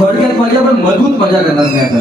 थोडक्यात मजा पण मजबूत मजा करणार नाही आता.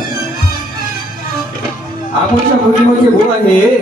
आमोच्या पौर्णिमेचे भाऊ आहे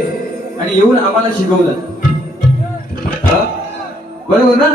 आणि येऊन आम्हाला शिकवलं. बरोबर ना?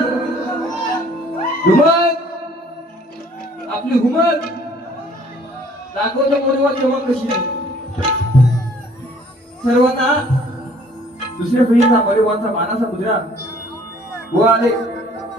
हुमत! आपली हुमत! दाखवतो पौर्णिमा तेव्हा कशी. सर्वांना दुसऱ्या पिढीचा परिवारचा मानाचा मुद्रा. हो आले.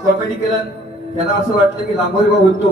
कॉमेडी केलं. त्यांना असं वाटलं की लांबोरी बा बोलतो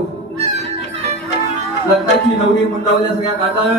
लग्नाची नवरी मुंडावल्या सगळ्या काढलं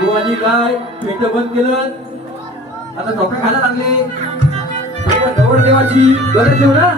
गोवानी काय पेट बंद केलं? आता झोका खायला लागले. नवर देवाची गरज देऊ ना?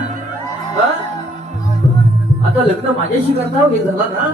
आता लग्न माझ्याशी करता हो, हे झाला ना?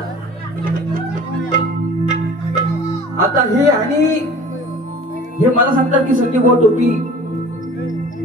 आता हे आणि हे मला सांगतात की संदीप भाऊ टोपी.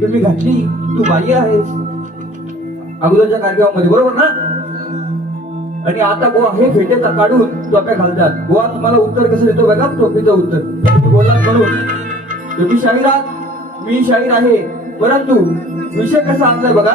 तुम्ही घातली तू बाई आहेस. अगोदरच्या कार्यक्रमामध्ये बरोबर ना? आणि आता गोवा हे फेटे काढून टोप्या घालतात. गोवा तुम्हाला उत्तर कसं देतो बघा? टोपीचं उत्तर. तुम्ही म्हणून. तुम्ही शाहीर आहात. मी शाहीर आहे. परंतु विषय कसा आणलाय बघा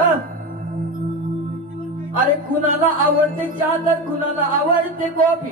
अरे कुणाला आवडते चहा तर कुणाला आवडते कॉफी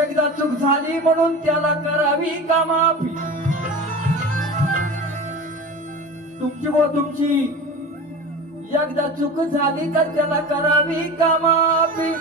एकदा चूक झाली म्हणून त्याला करावी का माफी? तुमची व तुमची. एकदा चूक झाली तर त्याला करावी का माफी?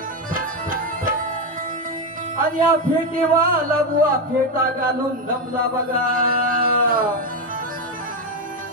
आणि या फेटेवाला बुवा फेटा घालून दमला बघा.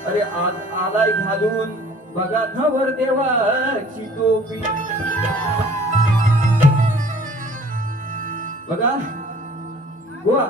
अरे आज आलाय घालून. बघा नवर देवाची टोपी. बघा. गोवा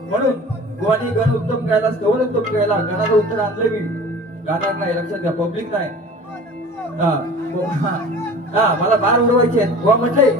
म्हणून गोवानी गण उत्तम गायला स्तवन उत्तम गायला गणाचं उत्तर आणलं मी. गाणार नाही लक्षात घ्या पब्लिक नाही. हो, हा हा मला बार उडवायचे बुवा म्हटले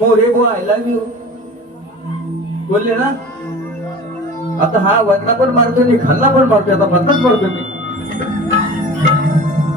मोरे बुवा आय लव्ह यू बोलले ना? आता हा वरना पण मारतो मी खाल्ला पण मारतोय आता बंदच मारतो मी.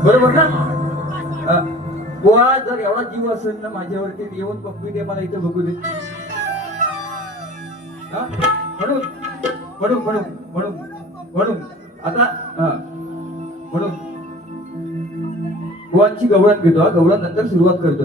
बरोबर ना? बुवा जर एवढा जीव असेल ना माझ्यावरती येऊन बघू दे मला इथं बघू दे. हा? म्हणून म्हणून म्हणून म्हणून म्हणून. आता हा. म्हणून. गुवांची गवळण घेतो गवळण नंतर सुरुवात करतो.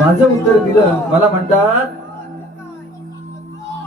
माझं उत्तर दिलं मला म्हणतात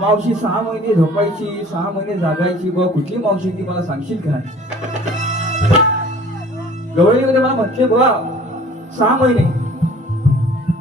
मावशी सहा महिने झोपायची सहा महिने जागायची बुवा कुठली मावशी ती मला सांगशील काय गवळणीमध्ये मला म्हटले बुवा सहा महिने.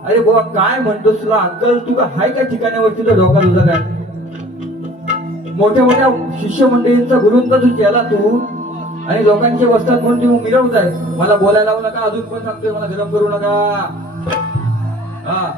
अरे बुवा काय म्हणतोस तुला? अक्कल तू हाय काय ठिकाणावरती तुझा डोका तुझा काय? मोठ्या मोठ्या शिष्य मंडळींचा गुरुंचा तू केला तू आणि लोकांचे वस्तात म्हणून तू मिरवताय मला बोलायला लावू नका अजून पण सांगतोय मला गरम करू नका. हा.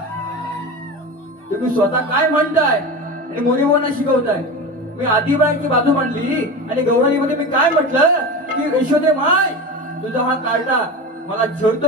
तुम्ही स्वतः काय म्हणताय आणि मोरीबाईंना शिकवताय? मी आदिबाईंची बाजू मांडली आणि गौरवीमध्ये मी काय म्हटलं? की यशोदे माय तुझा हा काढला मला झरतो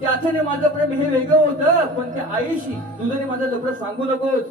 त्याचं नाही माझं प्रेम हे वेगळं होतं पण त्या आईशी तुझं नाही माझं लपडं सांगू नकोस.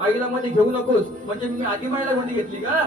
आईला मध्ये घेऊ नकोस. म्हणजे मी आधी मायला मध्ये म्हणजे घेतली का?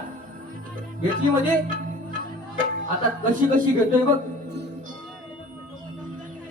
घेतली म्हणजे? आता कशी कशी घेतोय बघ.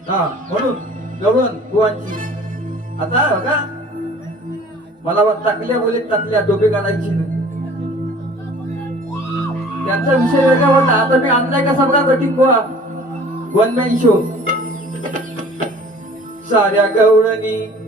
हा म्हणून गवळण कुवांची आता बघा. मला टाकल्या बोले टाकल्या डोबे घालायची. त्यांचा विषय वेगळा होता. आता मी आणलाय कसा बघा कठीण गोवा? वन मॅन शो साऱ्या गवळणी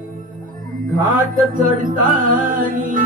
घाट चढतानी.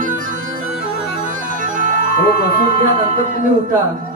हो बसून घ्या नंतर तुम्ही उठा.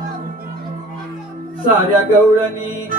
साऱ्या गवळणी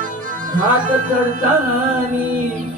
घाट चढतानी.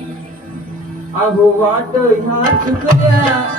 अहो वाट ह्या चुकल्या.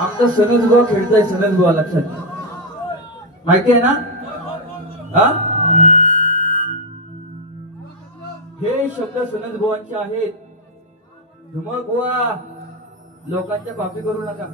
आमचा सनज बुवा खेळताय सनज बुवा लक्षात. माहिती आहे ना? हा? हे शब्द सनज बुवांचे आहेत. धुमक बुवा लोकांच्या कॉपी करू नका.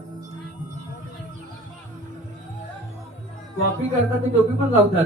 कॉपी करतात ते टोपी पण लावतात.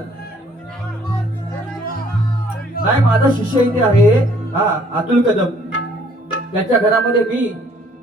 नाही माझा शिष्य इथे आहे. हा अतुल कदम. त्याच्या घरामध्ये मी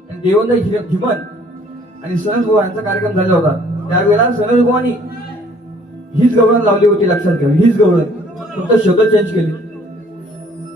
आणि देवेंद्र हिमन आणि सनज गोवा यांचा कार्यक्रम झाला होता. त्यावेळेला सनज गोवानी हीच गवळण लावली होती लक्षात घ्या. हीच गवळण. फक्त शब्द चेंज केली.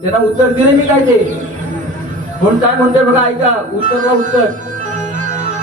त्यांना उत्तर दिले मी काय ते? म्हणून काय म्हणतोय बघा ऐका उत्तरला उत्तर.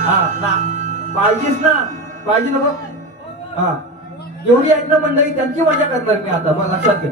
हा ना पाहिजेच ना पाहिजे ना बघ. हा. एवढी आहेत ना मंडळी त्यांची मजा करणार मी आता मला लक्षात घे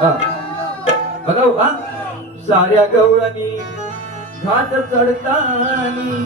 हा. बघा हा. साऱ्या गवळणी घाट चढतानी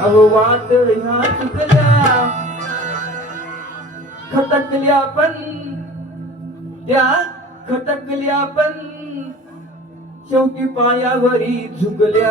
अहो वाट ह्या चुकल्या. खटकल्या पण त्या खटकल्या पण. शेवटी पायावरी झुकल्या.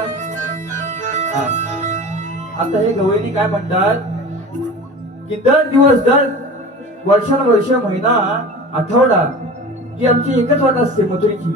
आता हे गवळणी काय म्हणतात? की दर दिवस दर वर्षानुवर्ष महिना आठवडा ती आमची एकच वाट असते मथुरीची.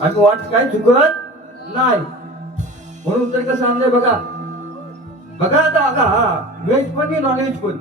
आम्ही वाट काय चुकत नाही. म्हणून तर कसं आणलंय बघा. बघा आता आता व्हेज पण नॉन व्हेज पण.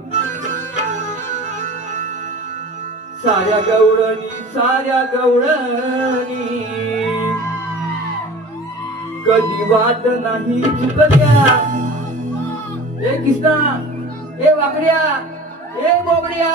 साऱ्या गवळणी साऱ्या गवळणी. कधी वाट नाही चुकल्या ए कृष्णा ए वाकड्या ए बोबड्या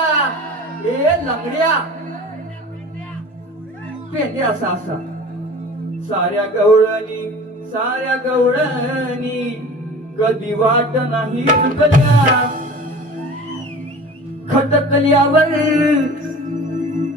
ए लंगड्या. पेंडे असा असा. साऱ्या गवळणी साऱ्या गवळणी कधी वाट नाही चुकल्या खटकल्यावर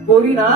पोरीना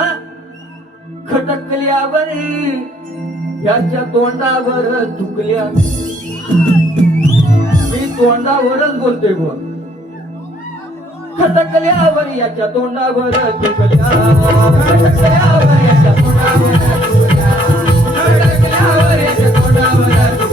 खटकल्यावर याच्या तोंडावर थुकल्या मी तोंडावरच बोलते बुवा. खटकल्यावर याच्या तोंडावर थुकल्या खटकल्यावर याच्या तोंडावर थुकल्या खटकल्यावर याच्या तोंडावर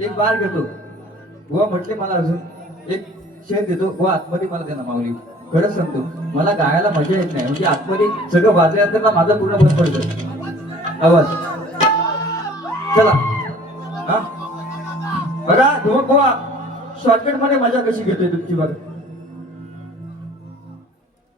एक बार घेतो. बुवा म्हटले मला अजून एक शेर देतो. बुवा आतमध्ये मला देणार माऊली. खरंच सांगतो मला गायला मजा येत नाही. म्हणजे आतमध्ये सगळं वाजल्यानंतर ना माझं पूर्ण बंद पडतो. आवाज. चला. हा? बघा धुमक बुवा. शॉर्टकटमध्ये मजा कशी घेतोय तुमची बघा.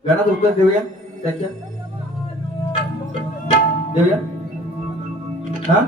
गाण्यात उत्तर देऊया? त्याच्या? देऊया? हा?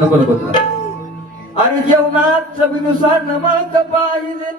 नको नको तुला आणि जेवणात चवीनुसार नमक पाहिजे.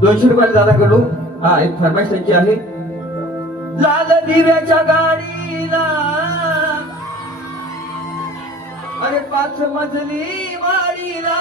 दोनशे रुपयाला दादा कडू? हा एक फरमाईश त्यांची आहे. लाल दिव्याच्या गाडीला अरे पाच मजली वाडीला.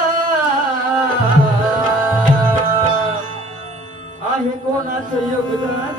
आहे कोणाचं योगदान?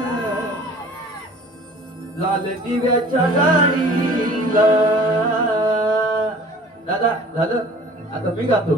लाल दिव्याच्या गाडीला. दादा झालं? आता मी गातो.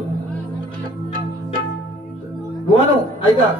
गुवानो ऐका.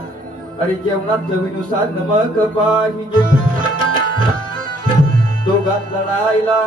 अरे जेवणात चवीनुसार नमक पाहिजे. दोघात लढायला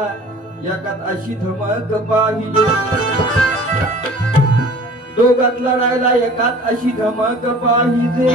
एकात अशी धमक पाहिजे. दोघात लढायला एकात अशी धमक पाहिजे.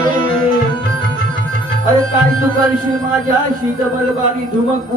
अरे काय तू करशील माझ्याशी डबलबारी धुमक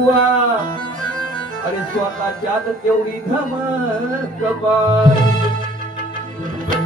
अरे स्वतःच्यात तेवढी धमक पाहिजे.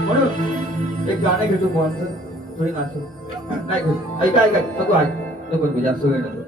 म्हणून एक गाणं घेतो कोणाचं थोडी नाचो. काय ऐका ऐका नको ऐक. नको नको जास्त वेळ नको.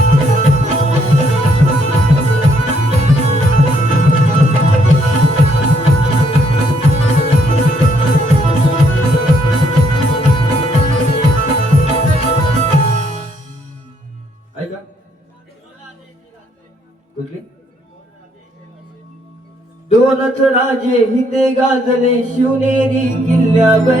राजे हिते गाजले शिवनेरी किल्ल्यावर.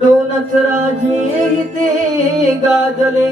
दोनच राजे हिते गाजले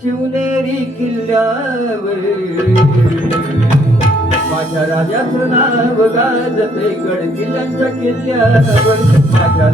शिवनेरी किल्ल्यावर. माझ्या राजाचं नाव गाजते गड किल्ल्यांच्या किल्ल्यावर. माझ्या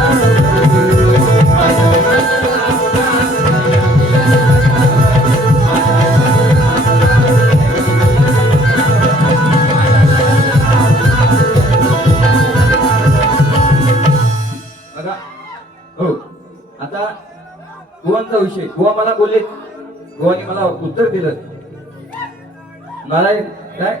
नारायण काय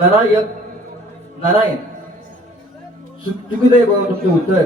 नारायण नारायण. चु- चुकीचं आहे बघा तुमचं उत्तर.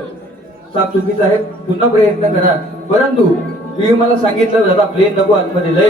साप चुकीचं आहे पुन्हा प्रयत्न करा. परंतु तुम्ही मला सांगितलं दादा प्लेन नको आतमध्ये लय.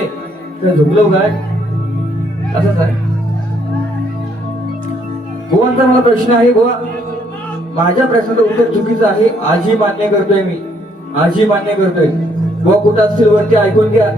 तर झोपलो काय असंच आहे गोवांचा मला प्रश्न आहे गोवा माझ्या प्रश्नाचं उत्तर चुकीचं आहे आजही मान्य करतोय मी. आजी मान्य करतोय. बुवा कुठं असतील वरती ऐकून घ्या.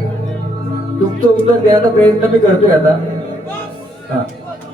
तुमचं उत्तर देण्याचा प्रयत्न मी करतोय आता.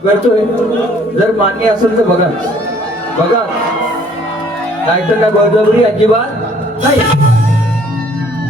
करतोय. जर मान्य असेल तर बघा. बघा. नाहीतर काय बळजबरी अजिबात नाही.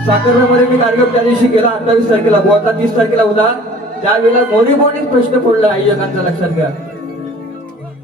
साखरमध्ये मी कार्यक्रम त्या दिवशी केला. अठ्ठावीस तारखेला. आता तीस तारखेला होता त्यावेळेला मोरीबोनीच प्रश्न पडला आयोजकांचा लक्षात घ्या.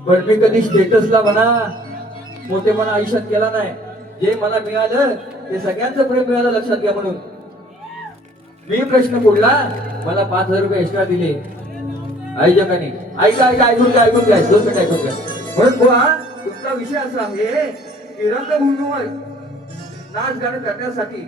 पण मी कधी स्टेटसला म्हणा मोठे म्हणा आयुष्यात केला नाही. जे मला मिळालं ते सगळ्यांचं प्रेम मिळालं लक्षात घ्या म्हणून. मी प्रश्न पडला मला पाच हजार रुपये एक्स्ट्रा दिले. आयोजकांनी ऐका ऐका ऐकून घ्या ऐकून घ्या. दोन मिनिट ऐकून घ्या. म्हणून बुवा तुमचा विषय असा आहे की रंगभूमीवर नाच गाणं करण्यासाठी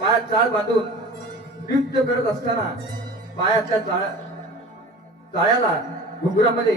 पायात चाळ बांधून नृत्य करत असताना पायातल्या चाळ्या चाळ्याला घुंगरामध्ये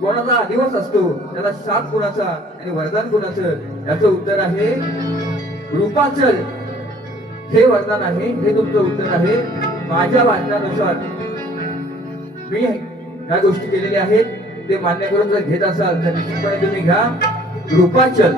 कोणाचा दिवस असतो त्याला सात कुणाचा आणि वरदान गुणाचं याचं उत्तर आहे रूपाचल हे वरदान आहे हे तुमचं उत्तर आहे. माझ्या वाचनानुसार मी ह्या गोष्टी केलेल्या आहेत ते मान्य करून जर घेत असाल तर निश्चितपणे तुम्ही घ्या. रूपाचल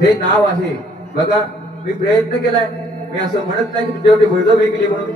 हे नाव आहे. बघा मी प्रयत्न केलाय. मी असं म्हणत नाही की तुझ्यावरती भरजव केली म्हणून.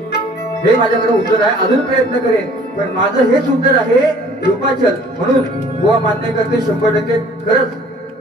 हे माझ्याकडे उत्तर आहे अजून प्रयत्न करेन. पण माझं हेच उत्तर आहे रूपाचल म्हणून. गोवा मान्य करते शंभर टक्के. खरंच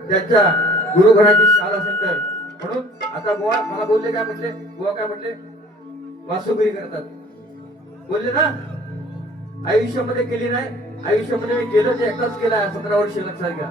त्यांच्या गुरुघराची शाल असेल तर म्हणून. आता गोवा मला बोलले काय म्हटले? गोवा काय म्हटले? वासुगिरी करतात. बोलले ना? आयुष्यामध्ये केली नाही आयुष्यामध्ये मी केलं ते एकटाच केलं आहे सतरा वर्ष लक्षात घ्या.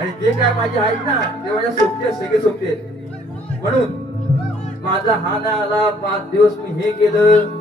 आणि जे काय माझे आहेत ना ते माझ्या सोपते आहेत, सगळे सोपते आहेत. म्हणून माझा हा ना आला पाच दिवस मी हे केलं.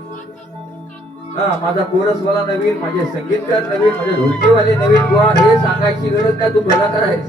हा माझा कोरसवाला नवीन माझे संगीतकार नवीन माझे ढोलकीवाले नवीन बुवा हे सांगायची गरज काय तू कलाकार आहेस.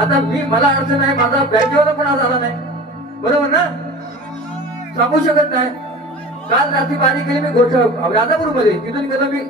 आता मी मला अडचण आहे माझा बँकेवाला पण आज आला नाही? बरोबर ना? सांगू शकत नाही. काल रात्री पाणी केली मी गोठ राजापूरमध्ये तिथून गेलो मी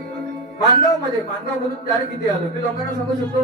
मानगावमध्ये मानगाव मधून त्याने किती आलो. मी लोकांना सांगू शकतो.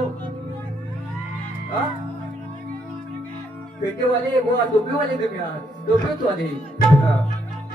पेटेवाले बुवा टोपीवाले तुम्ही आहात टोपीचवाले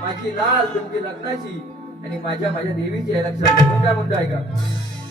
माझी लाल तुमची लग्नाची आणि माझ्या माझ्या देवीची आहे. लक्षात तुम्ही काय म्हणतो ऐका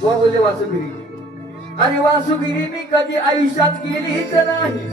गोवा बोलले वासुगिरी अरे वासुगिरी मी कधी आयुष्यात गेलीच नाही.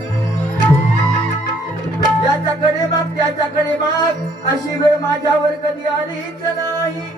याच्याकडे माग तुझ्याकडे माग अशी वेळ माझ्यावर कधी आलीच नाही.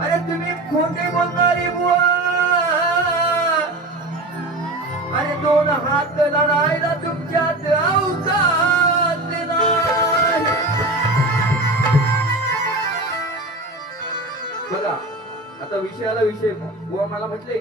अरे तुम्ही खोटे बोलणारी बुवा. अरे दोन हात लढायला तुमच्यात अवकाश नाही. बघा आता विषयाला विषय. बुवा मला म्हटले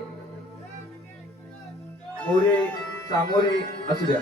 मोरे सामोरे असू द्या.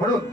म्हणून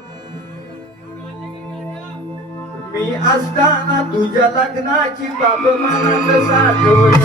मी असताना तुझ्या लग्नाची बाब मनात साठवलं.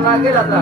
लागेल आता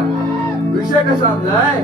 विषय कसा आणलाय?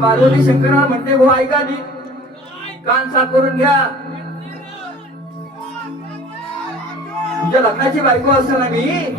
पार्वती शंकराला म्हणते हो ऐका नी. कान साफ करून घ्या. तुझ्या लग्नाची बायको असताना मी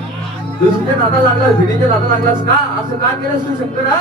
दुसऱ्या दादा लागला भिडीच्या दादा लागलास का? असं का केलंस तू शंकरा?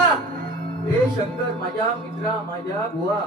हे शंकर माझ्या मित्रा माझ्या बुवा.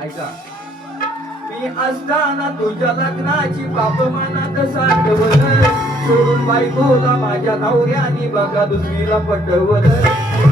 ऐका. मी असताना तुझ्या लग्नाची बाप मनात साठवण सोडून बायकोला माझ्या नवऱ्याने बघा दुसरीला पटवलं.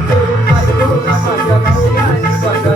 सोडून बायकोला माझ्या नवऱ्याने बघा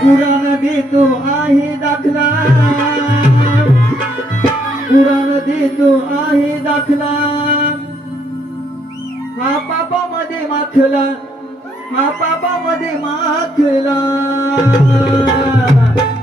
पुराण देतो आहे दाखला. पुराण देतो आहे दाखला. हा पापामध्ये माखला हा पापामध्ये माखला.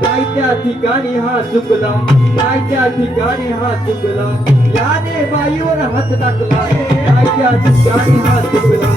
काय त्या ठिकाणी हा चुकला काय त्या ठिकाणी हा चुकला. याने बाईवर हात टाकला काय त्या ठिकाणी हा चुकला.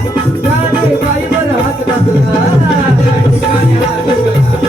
याने बाईवर हात टाकला त्या ठिकाणी हा चुकला.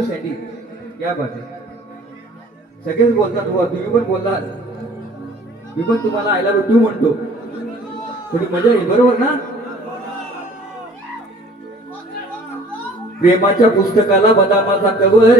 I love क्या बात सगळेच बोलतात बुवा तुम्ही पण बोललात. मी पण तुम्हाला आय लव्ह म्हणतो. थोडी मजा येईल बरोबर ना? प्रेमाच्या पुस्तकाला बदामाचा कवर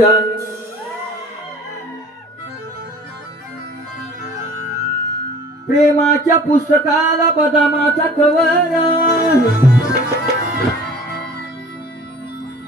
प्रेमाच्या पुस्तकाला बदामाचा कवर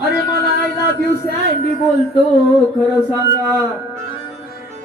अरे मला आय लव्ह यू सँडी बोलतो खरं सांगा.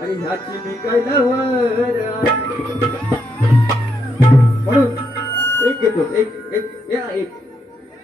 अरे ह्याची मी काय लवर? म्हणून एक घेतो एक एक या एक.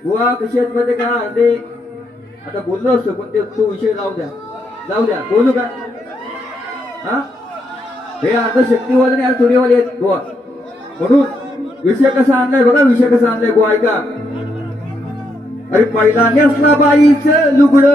गोवा कशेत मध्ये का ते आता बोललो असतो पण ते तो विषय जाऊ द्या. जाऊ द्या बोलू का? हा? हे आता शक्तीवाले आणि आता थोडीवाले आहेत गोवा म्हणून विषय कसा आणलाय बघा विषय कसा आणलाय गोवा ऐका. अरे पहिला नेसला बाईच लुगड.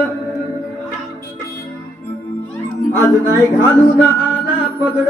आज नाही घालून आला पगड.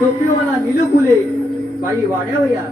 टोपीवाला निलू फुले. बाई वाड्यावया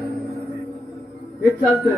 हे चालत.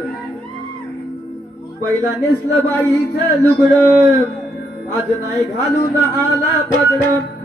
पहिला नेसलं बाईच लुगड. आज नाही घालून आला पगड.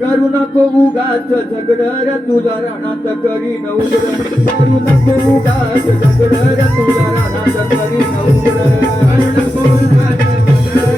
करू नको उगाच झगडर रे तुझा रानात करी नवगड करू नको उगाच झगडर रे तुझा रानात करी नवगड करू नको उगाच झगड रे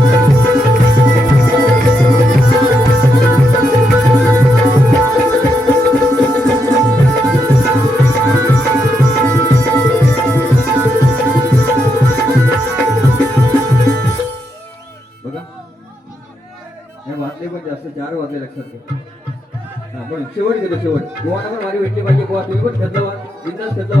गोवाला पण भारी भेटली पाहिजे गोवा तुम्ही पण खेळतो बिंदास खेळतो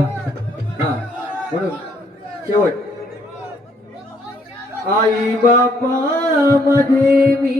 हा म्हणून शेवट. आई बापा मध्ये मी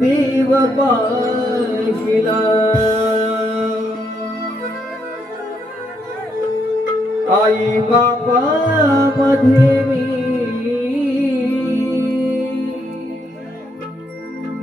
देव पाशिला आई बापा मध्ये मी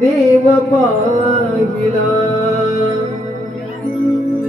देव पाहिला.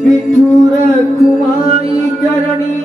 विठुर कुमाई चरणी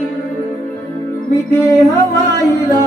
मी देह वाहिला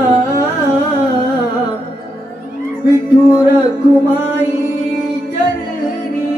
विठुर कुमाई चरणी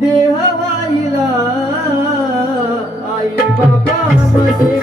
देह वाहिला आई बाबा मध्ये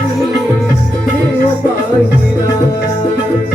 देव पाहिला.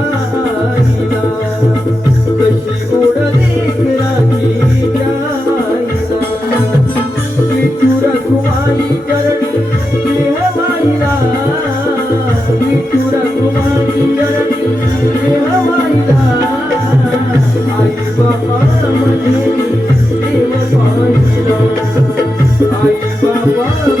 I am a baba.